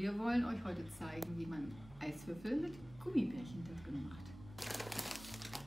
wir wollen euch heute zeigen, wie man Eiswürfel mit Gummibärchen macht.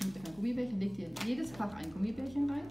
Mit einem Gummibärchen legt ihr in jedes Fach ein Gummibärchen rein.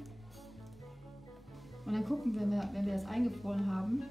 Und dann gucken wir, wenn wir das eingefroren haben,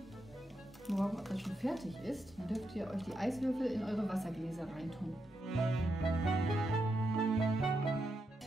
morgen, ob das schon fertig ist, dann dürft ihr euch die Eiswürfel in eure Wassergläser reintun.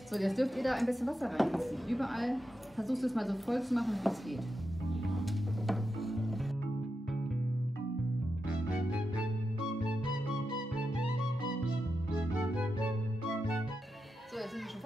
So, jetzt dürft ihr da ein bisschen Wasser reingießen. Überall versucht es mal so voll zu machen, wie es geht.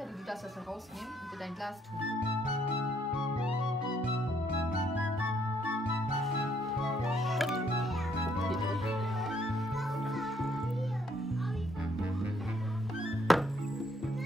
Fertig. Du darfst das herausnehmen und in dein Glas tun.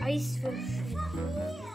Eiswürfel.